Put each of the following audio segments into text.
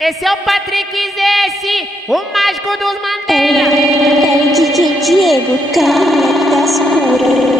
Esse é o Patrick Zesse, o mágico dos Mandela. É o DJ Diego, cara das puras.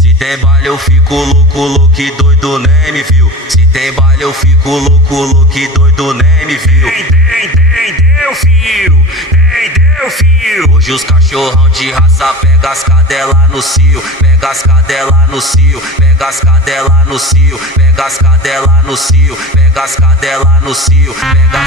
Se tem baile eu fico louco, louco e doido, nem me viu. Tem baile eu fico louco, louco e doido, nem me viu. Tem, tem, tem, deu fio, tem, deu fio. Hoje os cachorrão de raça pega as cadela no cio, pega as cadela no cio, pega as cadela no cio, pega as cadela no cio, pega as cadela no cio, pega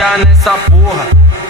viciar nessa porra.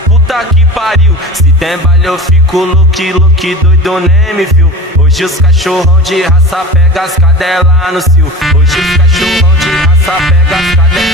Puta que pariu, se tem baile eu fico louco, louco, doido nem me viu. Hoje os cachorrão de raça pega as cadelas no cio. Hoje os cachorrão de raça pega as cadelas.